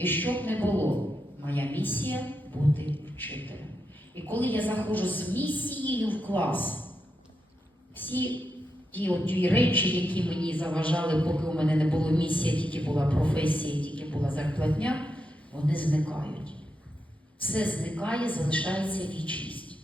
І щоб не було, моя місія бути вчителем. І коли я заходжу з місією в клас, всі ті, от ті речі, які мені заважали, поки у мене не було місії, тільки була професія, тільки була зарплатня, вони зникають. Все зникає, залишається вічність.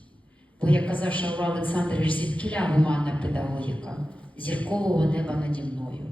Бо, як казав Шавла Олександрович, звідкіля гуманна педагогіка, зіркового неба наді мною.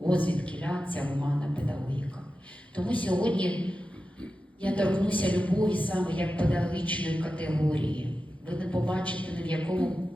От звідкіля ця гуманна педагогіка. Тому сьогодні я торкнуся любові саме як педагогічної категорії. Ви не побачите ні в якому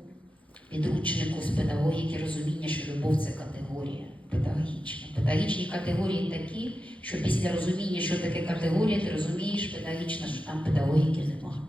підручнику з педагогіки розуміння, що любов це категорія педагогічна. Педагогічні категорії такі, що після розуміння, що таке категорія, ти розумієш педагогічно, що там педагогіки немає.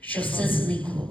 Що все зникло.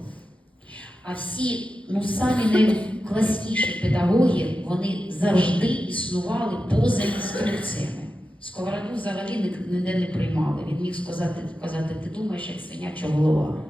А всі, ну самі найкласніші педагоги, вони завжди існували поза інструкціями. Сковороду взагалі ніде не приймали. Він міг сказати, сказати, ти думаєш, як свиняча голова.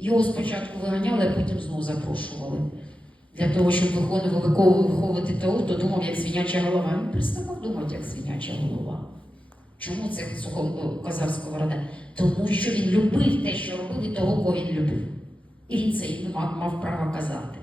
Його спочатку виганяли, а потім знову запрошували. Для того, щоб виховувати, того, хто думав, як свиняча голова. Він переставав думати, як свиняча голова. Чому це казав Сковорода? Тому що він любив те, що робив, і того, кого він любив. І він це мав, мав право казати.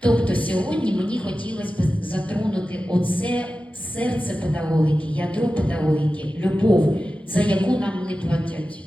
Тобто сьогодні мені хотілося б затронути оце серце педагогіки, ядро педагогіки, любов, за яку нам не платять,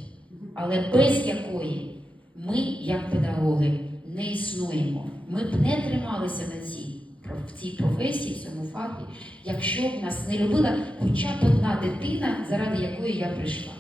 але без якої ми, як педагоги, не існуємо. Ми б не трималися на цій, в цій професії, в цьому фахі, якщо б нас не любила хоча б одна дитина, заради якої я прийшла.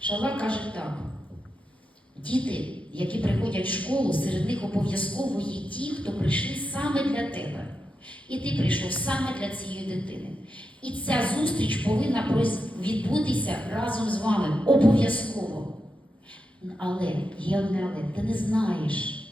Шала каже так. Діти, які приходять в школу, серед них обов'язково є ті, хто прийшли саме для тебе. І ти прийшов саме для цієї дитини. І ця зустріч повинна відбутися разом з вами. Обов'язково. Але є одне але ти не знаєш,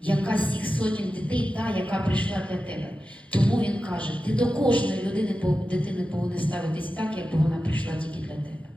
яка з цих сотень дітей та, яка прийшла для тебе. Тому він каже: ти до кожної людини дитини повинен ставитись так, якби вона прийшла тільки для тебе.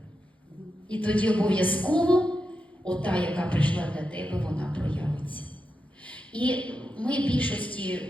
І тоді обов'язково ота, яка прийшла для тебе, вона проявиться. І ми більшості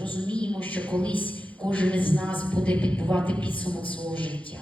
розуміємо, що колись кожен із нас буде підбувати підсумок свого життя.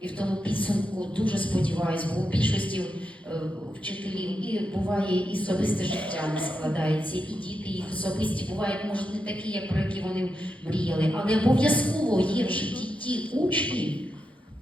І в тому підсумку дуже сподіваюся, бо у більшості е, вчителів і буває і особисте життя не складається, і діти їх особисті бувають, може, не такі, як про які вони мріяли, але обов'язково є в житті ті учні,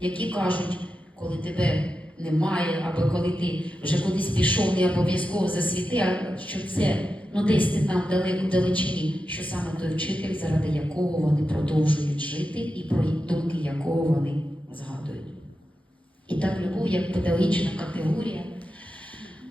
які кажуть, коли тебе немає, або коли ти вже кудись пішов, не обов'язково засвіти, а що це ну десь там далеко далечині, що саме той вчитель, заради якого вони продовжують жити, і про думки якого вони згадують. І так любов як педагогічна категорія.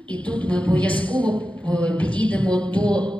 І тут ми обов'язково е, підійдемо до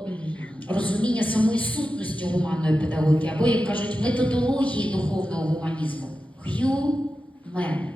розуміння самої сутності гуманної педагогіки, або, як кажуть, методології духовного гуманізму. Х'юмен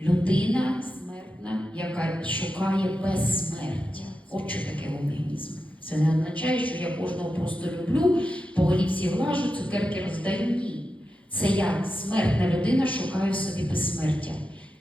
людина смертна, яка шукає безсмертя. От що таке гуманізм. Це не означає, що я кожного просто люблю, по голівці глажу, цукерки роздаю. Ні. Це я, смертна людина, шукаю собі безсмертя.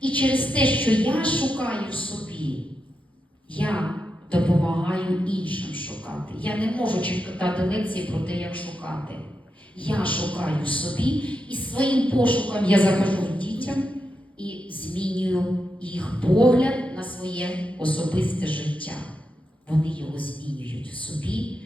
І через те, що я шукаю в собі, я допомагаю іншим шукати. Я не можу читати лекції про те, як шукати. Я шукаю в собі і своїм пошуком я захожу дітям і змінюю їх погляд на своє особисте життя. Вони його змінюють в собі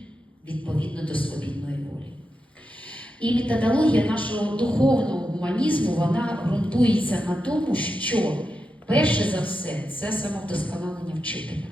відповідно до свобідної волі. І методологія нашого духовного гуманізму вона ґрунтується на тому, що перше за все це самовдосконалення вчителя.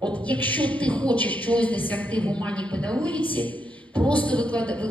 От якщо ти хочеш чогось досягти в гуманній педагогіці, просто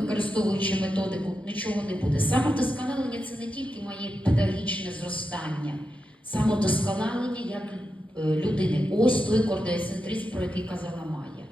використовуючи методику, нічого не буде. Самовдосконалення це не тільки моє педагогічне зростання, самовдосконалення як людини. Ось той кардіоцентризм, про який казала Майя.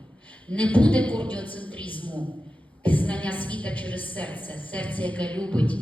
Не буде кардіоцентризму пізнання світа через серце, серце, яке любить.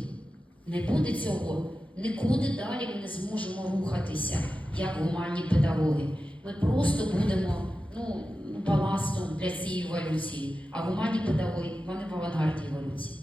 Не буде цього, нікуди далі ми не зможемо рухатися як гуманні педагоги. Ми просто будемо ну, баластом для цієї еволюції, а гуманні педагоги вони в авангарді еволюції.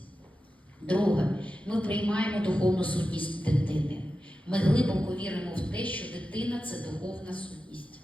Друге, ми приймаємо духовну сутність дитини. Ми глибоко віримо в те, що дитина це духовна сутність.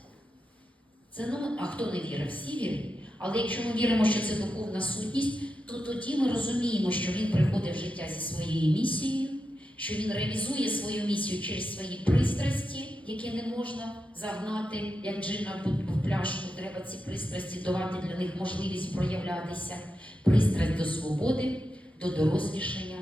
Це ну, а хто не вірить? Всі вірять. Але якщо ми віримо, що це духовна сутність, то тоді ми розуміємо, що він приходить в життя зі своєю місією, що він реалізує свою місію через свої пристрасті, які не можна загнати, як джина в пляшку. Треба ці пристрасті давати для них можливість проявлятися. Пристрасть до свободи, до дорослішання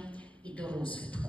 і до розвитку.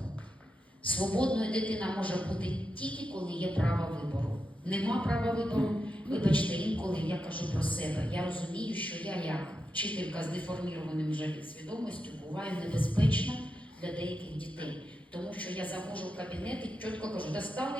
Свободною дитина може бути тільки коли є право вибору. Нема права вибору. Вибачте, інколи я кажу про себе. Я розумію, що я, як вчителька з деформірованим вже підсвідомістю, буваю небезпечна для деяких дітей. Тому що я заходжу в кабінет і чітко кажу, достали,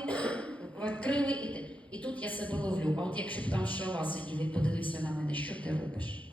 відкрили і. І тут я себе ловлю. А от якщо б там шала сидів і подивився на мене, що ти робиш?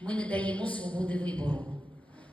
Ми не даємо свободи вибору.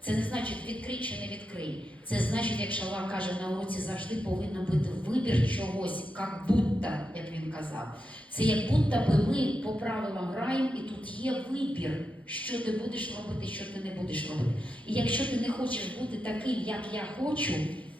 Це не значить відкрий чи не відкрий. Це значить, як Шала каже, на уроці завжди повинен бути вибір чогось, як будто, як він казав. Це як будто би ми по правилам граємо, і тут є вибір, що ти будеш робити, що ти не будеш робити. І якщо ти не хочеш бути таким, як я хочу,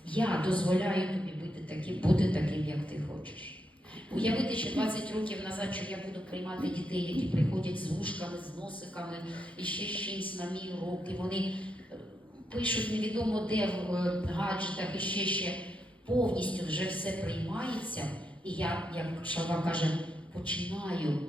я дозволяю тобі бути таким, бути таким, як ти хочеш. Уявити, що 20 років назад, що я буду приймати дітей, які приходять з вушками, з носиками і ще щось на мій урок, і вони пишуть невідомо де в е, гаджетах і ще ще повністю вже все приймається. І я, як Шава каже, починаю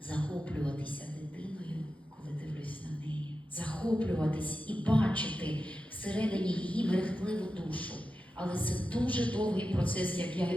захоплюватися дитиною, коли дивлюсь на неї. Захоплюватись і бачити всередині її мерехтливу душу. Але це дуже довгий процес, як я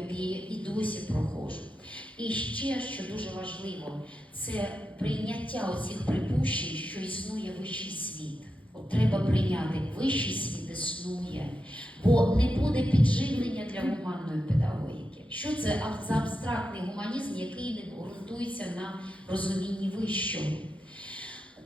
і досі проходжу. І ще, що дуже важливо, це прийняття оцих припущень, що існує вищий світ. От треба прийняти, вищий світ існує, бо не буде підживлення для гуманної педагогіки. Що це за абстрактний гуманізм, який не ґрунтується на розумінні вищого?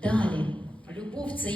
Далі, любов це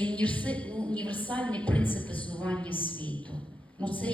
універсальний принцип існування світу. Ну, це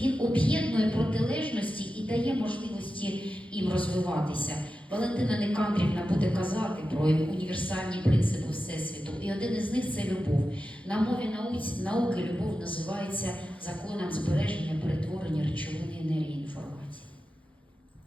він об'єднує протилежності і дає можливості їм розвиватися. Валентина Никандрівна буде казати про універсальні принципи Всесвіту, і один із них це любов. На мові науці, науки любов називається законом збереження перетворення речовини енергії інформації.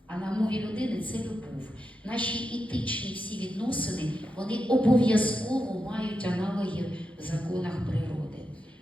А на мові людини це любов. Наші етичні всі відносини вони обов'язково мають аналоги в законах природи.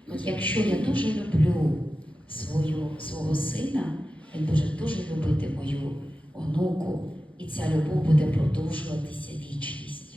От якщо я дуже люблю свою, свого сина, він буде дуже любити мою онуку, і ця любов буде продовжуватися вічність.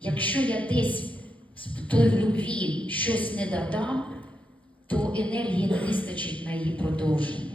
Якщо я десь в той любві щось не додам, то енергії не вистачить на її продовження.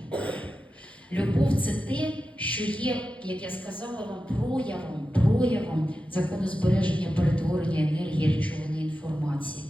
Любов це те, що є, як я сказала вам, проявом, проявом закону збереження перетворення енергії речовини інформації.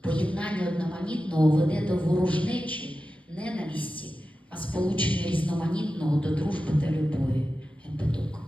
Поєднання одноманітного веде до ворожнечі, ненависті, а сполучення різноманітного до дружби та любові. Емпедок.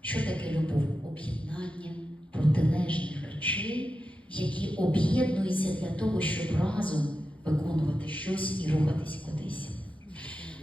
Що таке любов? Об'єднання протилежних речей, які об'єднуються для того, щоб разом виконувати щось і рухатись кудись.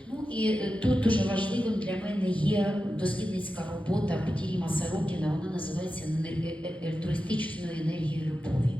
Ну і е, тут дуже важливим для мене є дослідницька робота Петіріма Сорокіна, вона називається «Енергі- е- альтруїстичною енергією любові.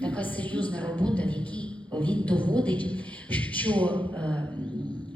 Така серйозна робота, в якій він доводить, що е,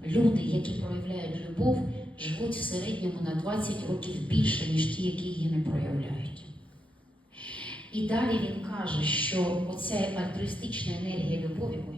люди, які проявляють любов, живуть в середньому на 20 років більше, ніж ті, які її не проявляють. І далі він каже, що оця альтруїстична енергія любові, ой,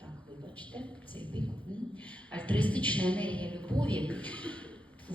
так, вибачте, цей бік, альтруїстична енергія любові,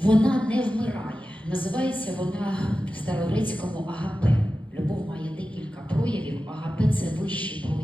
вона не вмирає. Називається вона в старогрецькому агапе. Любов має декілька проявів. Агапе це вищий прояв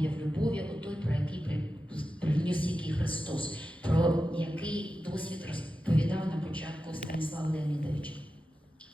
Христос, про який досвід розповідав на початку Станіслав Леонідович.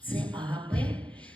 Це агапе,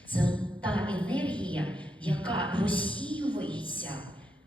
це та енергія, яка розсіюється,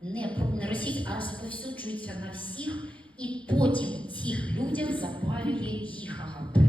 не, не розсіюється, а розповсюджується на всіх, і потім цих людях запалює їх агапе.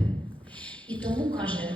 І тому, каже е,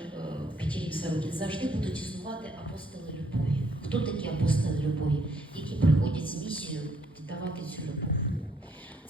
Петерім Сорокін, завжди будуть існувати апостоли любові. Хто такі апостоли любові, які приходять з місією віддавати цю любов?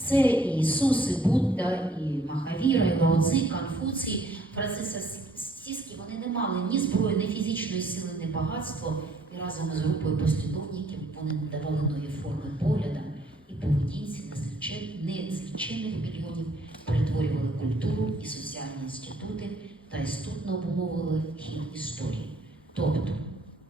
Це і Ісус, і Будда, і Махавіра, і Лаоци, Конфуцій, Франциса Сіскі, вони не мали ні зброї, ні фізичної сили, ні багатства. І разом з групою послідовників вони надавали нові форми погляда і поведінці незлічен- незліченних мільйонів, перетворювали культуру і соціальні інститути та істотно обумовили хід історії. Тобто,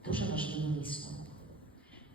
дуже важливий висновок.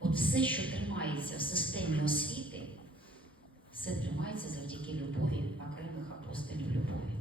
От все, що тримається в системі освіти, все тримається завдяки любові окремих апостолів любові.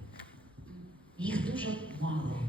Їх дуже мало.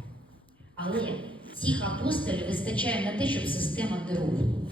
Але цих апостолів вистачає на те, щоб система не рухнула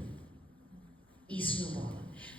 і існувала.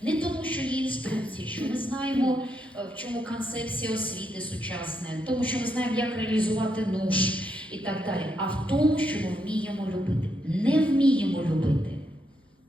Не тому, що є інструкції, що ми знаємо, е, в чому концепція освіти сучасна, тому що ми знаємо, як реалізувати нуж і так далі, а в тому, що ми вміємо любити. Не вміємо любити.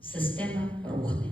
Система рухне.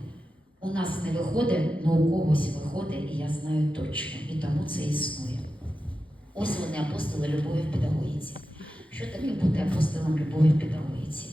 У нас не виходить, але у когось виходить, і я знаю точно. І тому це існує. Ось вони апостоли любові в педагогіці. Що таке бути апостолом любові в педагогіці?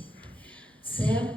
Це, е,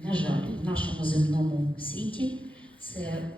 на жаль, в нашому земному світі це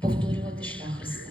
повторювати шлях Христа.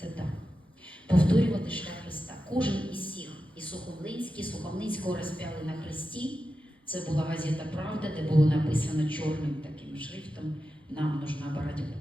Це так. Повторювати шлях Христа. Кожен із всіх, і Сухомлинський, Сухомлинського розп'яли на хресті. Це була газета Правда, де було написано чорним таким шрифтом Нам нужна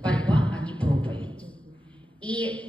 боротьба, а не проповідь. І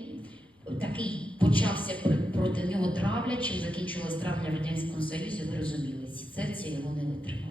такий почався проти нього травля, чим закінчилась травля в Радянському Союзі, ви розуміли, ці його не витримали.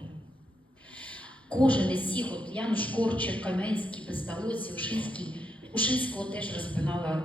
Кожен із всіх, от Януш Корчик, Каменський, Песталоці, Ушинський, Ушинського теж розпинала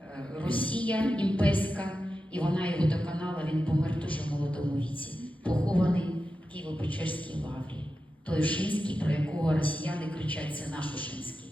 е, Росія імперська, і вона його доконала, він помер дуже молодому віці, похований в Києво-Печерській лаврі. Той Ушинський, про якого росіяни кричать, це наш Ушинський.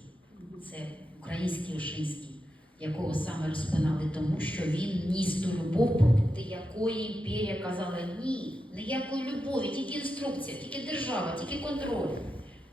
Це український Ушинський, якого саме розпинали, тому що він ніс ту любов, проти якої імперія казала ні, ніякої любові, тільки інструкція, тільки держава, тільки контроль.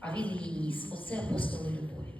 А він її ніс. Оце апостоли любові.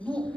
Ну,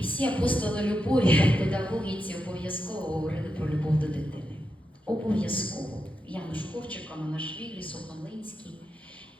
всі апостоли любові, педагогіці, обов'язково говорили про любов до дитини. Обов'язково. Януш Корчик, Аманашвілі, Сухомлинський.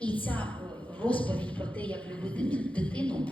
І ця е, розповідь про те, як любити дитину,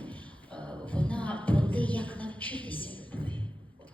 е, вона про те, як навчитися любові.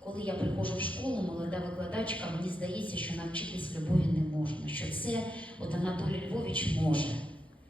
Коли я приходжу в школу, молода викладачка, мені здається, що навчитись любові не можна. Що це от Анатолій Львович може,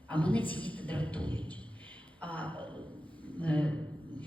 а мене ці діти дратують. А е,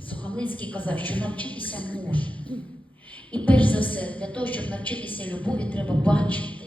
Сухомлинський казав, що навчитися можна. І перш за все, для того, щоб навчитися любові, треба бачити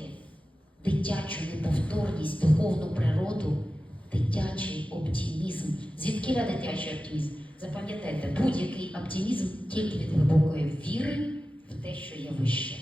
дитячу неповторність, духовну природу, дитячий оптимізм. Звідки дитячий оптимізм? Запам'ятайте, будь-який оптимізм тільки від глибокої віри в те, що є вище.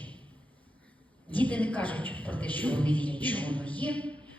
Діти не кажуть про те, що вони вірять, що воно є,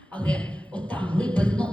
але от там глибинно,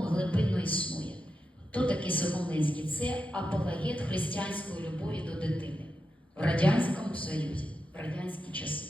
існує. Хто такий Сухомлинський? Це апологет християнської любові до дитини в Радянському Союзі, в радянські часи.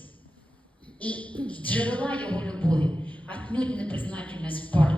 І джерела його любові отнюдь не признательність партії правительству, а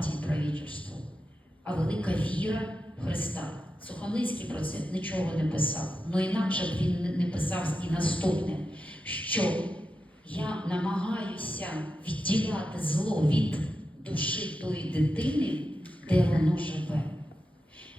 велика віра в Христа. Сухомлинський про це нічого не писав. Ну інакше б він не- писав і наступне, що я намагаюся відділяти зло від душі тої дитини, де воно живе.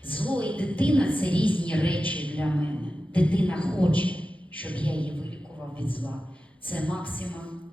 Зло і дитина це різні речі для мене. Дитина хоче, щоб я її вилікував від зла. Це максимум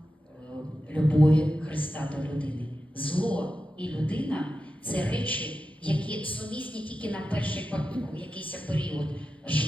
е, любові Христа до людини. Зло і людина це речі, які сумісні тільки на перший ну, якийсь період.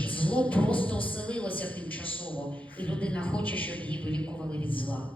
Зло просто оселилося тимчасово, і людина хоче, щоб її вилікували від зла.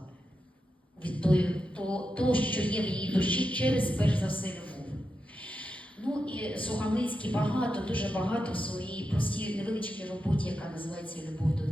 Від тої, то, того, що є в її душі через перш за все любов. Ну і Сухомлинський багато, дуже багато в своїй простій невеличкій роботі, яка називається Любов до,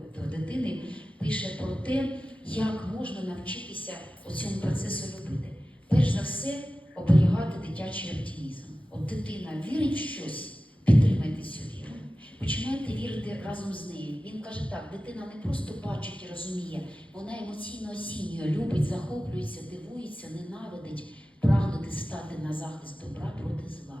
до дитини, пише про те, як можна навчитися у цьому процесу любити. Перш за все, оберігати дитячий оптимізм. От дитина вірить в щось, підтримайте цю віру. Починайте вірити разом з нею. Він каже так: дитина не просто бачить і розуміє, вона емоційно оцінює, любить, захоплюється, дивується, ненавидить, прагнути стати на захист добра проти зла.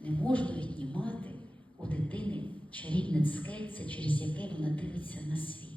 Не можна віднімати у дитини чарівне скельце, через яке вона дивиться на світ.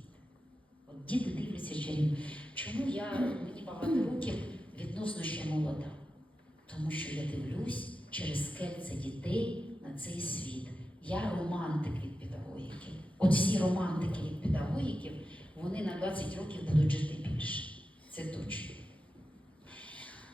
От діти дивляться чарівно. Чому я мені багато років відносно ще молода? Тому що я дивлюсь через скельце дітей на цей світ. Я романтик від педагогіків. От всі романтики від педагогіків, вони на 20 років будуть жити більше. Це точно.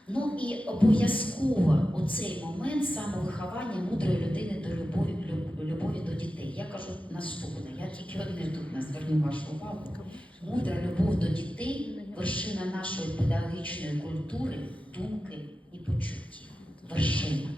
Ну і обов'язково у цей момент самовиховання мудрої людини до любові, любові до дітей. Я кажу наступне, я тільки одне тут на- зверну вашу увагу. Мудра любов до дітей вершина нашої педагогічної культури, думки і почуттів. Вершина.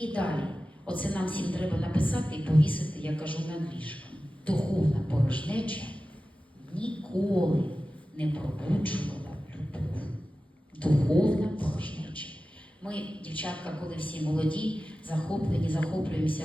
І далі, оце нам всім треба написати і повісити, я кажу, над ліжком. Духовна порожнеча ніколи не пробуджувала любов. Духовна порожнеча. Ми, дівчатка, коли всі молоді, захоплені, захоплюємося,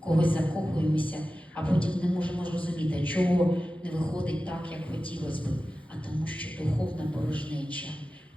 когось закохуємося, а потім не можемо зрозуміти, чого не виходить так, як хотілося би. А тому, що духовна порожнеча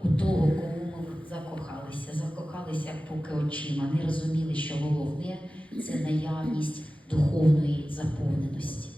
у того, кого ми закохалися, закохалися поки очима, не розуміли, що головне це наявність духовної заповненості.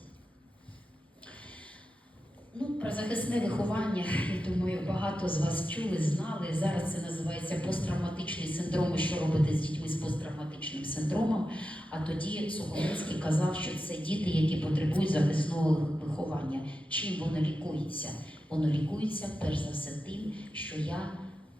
Ну, про захисне виховання, я думаю, багато з вас чули, знали. Зараз це називається посттравматичний синдром. Що робити з дітьми з посттравматичним синдромом? А тоді Сухомлинський казав, що це діти, які потребують захисного виховання. Чим воно лікується? Воно лікується перш за все тим, що я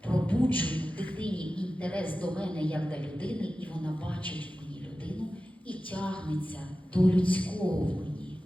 пробуджую дитині інтерес до мене як до людини, і вона бачить в мені людину і тягнеться до людського в мені.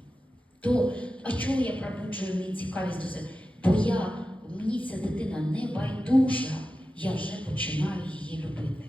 То, а чого я пробуджую мені цікавість до себе? Бо я, мені ця дитина не байдужа, я вже починаю її любити.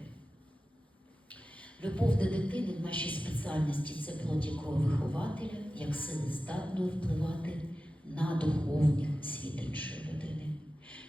Любов до дитини в нашій спеціальності це плоті кров вихователя, як сили здатної впливати на духовний світ іншої людини.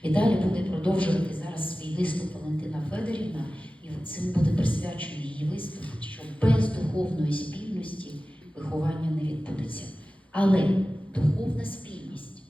І далі буде продовжувати зараз свій виступ Валентина Федорівна, і цим буде присвячений її виступ, що без духовної спільності виховання не відбудеться. Але духовна спільність,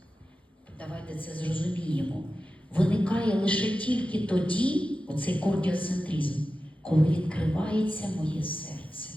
давайте це зрозуміємо, виникає лише тільки тоді, оцей кордіоцентризм, коли відкривається моє серце,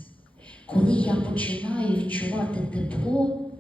коли я починаю відчувати тепло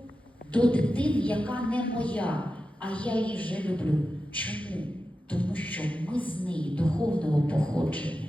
до дитини, яка не моя, а я її вже люблю. Чому? Тому що ми з неї духовного походження.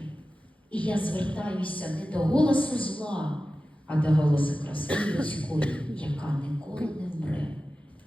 І я звертаюся не до голосу зла, а до голосу краси людської, яка ніколи не вмре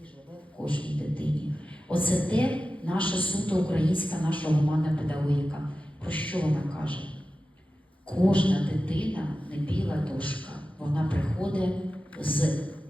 і живе в кожній дитині. Оце те наша суто українська, наша гуманна педагогіка. Про що вона каже? Кожна дитина не біла дошка, вона приходить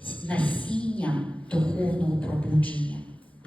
з насінням духовного пробудження.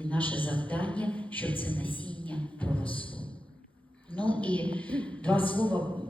І наше завдання, щоб це насіння проросло. Ну і два слова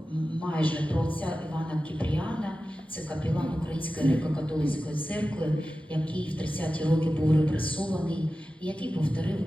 майже про отця Івана Кіпріана, це капелан Української греко-католицької церкви, який в 30-ті роки був репресований, який повторив,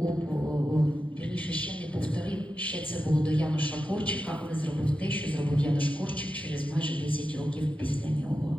о- вірніше, ще не повторив, ще це було до Януша Корчика, але зробив те, що зробив Януш Корчик через майже 10 років після нього.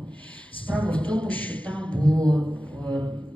Справа в тому, що там було е,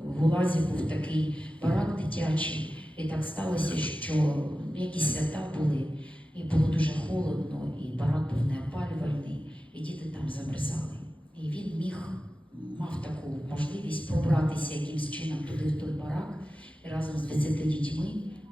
в Улазі був такий барак дитячий, і так сталося, що якісь свята були, і було дуже холодно, і барак був неопалювальний, і діти там замерзали. І він міг, мав таку можливість пробратися якимсь чином туди в той барак, і разом з 20 дітьми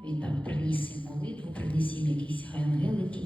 він там приніс їм молитву, приніс їм якісь ангелики.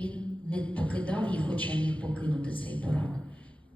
Він не покидав їх, хоча міг покинути цей барак.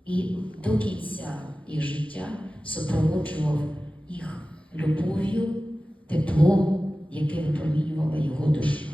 І до кінця їх життя супроводжував їх любов'ю, теплом, яке випромінювала його душа.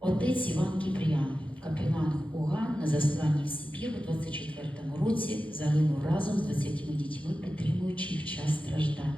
Отець Іван Кіпріян, капелан УГА на засланні в Сибір у 24-му році загинув разом з 20 дітьми, підтримуючи їх час страждань.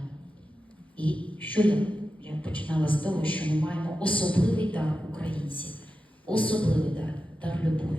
І що я? Я починала з того, що ми маємо особливий дар українців, особливий дар, дар любові.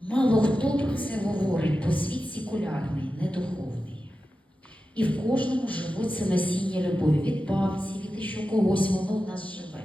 Мало хто про це говорить, бо світ секулярний, не духовний. І в кожному живеться насіння любові від бабці, від ще когось, воно в нас живе.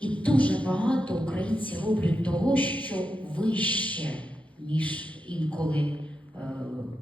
І дуже багато українці роблять того, що вище, ніж інколи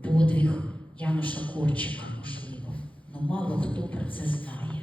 подвиг Януша Корчика, можливо. Ну мало хто про це знає.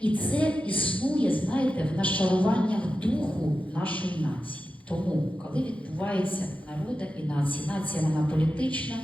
І це існує, знаєте, в нашаруваннях духу нашої нації. Тому, коли відбувається народа і нація, нація вона політична,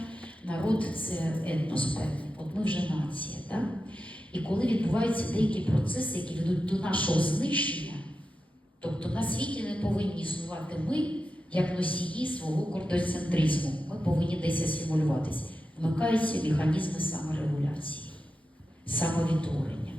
народ це етнос певний. От ми вже нація. Так? І коли відбуваються деякі процеси, які ведуть до нашого знищення, тобто на світі не повинні існувати ми, як носії свого кордоцентризму. Ми повинні десь асимулюватися. Вмикаються механізми саморегуляції, самовідтворення.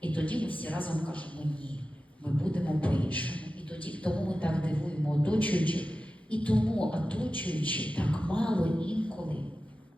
І тоді ми всі разом кажемо ні, ми будемо по-іншому. І тоді тому ми так дивуємо оточуючих. І тому оточуючи так мало інколи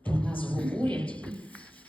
про нас говорять,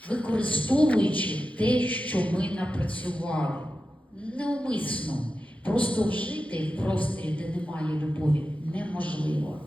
використовуючи те, що ми напрацювали. Неумисно. Просто жити в просторі, де немає любові, неможливо.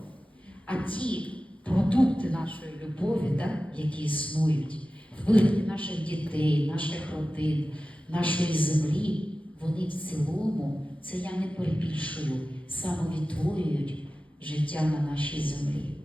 А ті продукти нашої любові, да, які існують, в вигляді наших дітей, наших родин, нашої землі, вони в цілому, це я не перебільшую, самовідтворюють життя на нашій землі.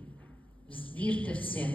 Вірте в це,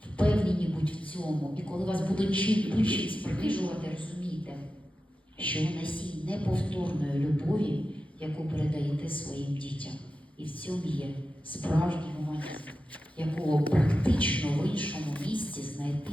впевнені будь в цьому. І коли вас будуть чим принижувати, розумійте, що ви носій неповторної любові, яку передаєте своїм дітям. І в цьому є справжній гуманізм, якого практично в іншому місці знайти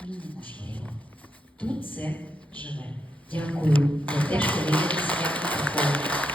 неможливо. Тут це живе. Дякую за те, що ви є.